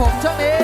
ผมช่วงนี้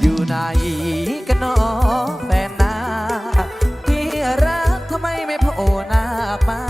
อยู่ไนกันเนาะแฟนนาที่รักทำไมไม่โผน้ามา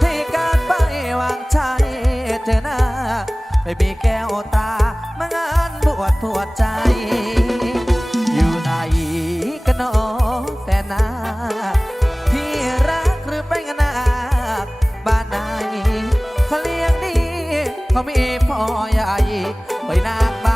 ให้การไปวางใจเธอหน้าไม่มีแก้วตามางานปวดปวดใจ เขามีพ่อใหญ่ไว้นาง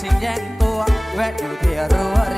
ชิงแย่งตัว แวะอยู่ที่รั้ว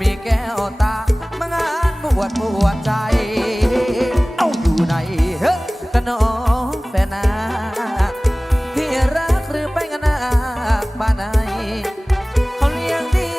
มีแก้วตามองานบวชปวดใจ เอาอยู่ไหนเฮ้ตะน้องแฟนาที่รักหรือไปงานนาบ้านไหนเขาเลี้ยงดี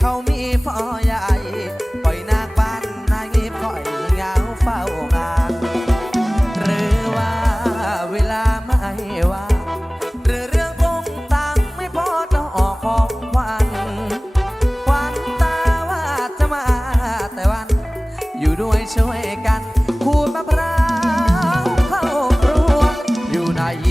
เขามีพอใหญ่ปล่อยนากบ้านนายีปล่อยเงาเฝ้างาน หรือว่าเวลาไม่ว่าง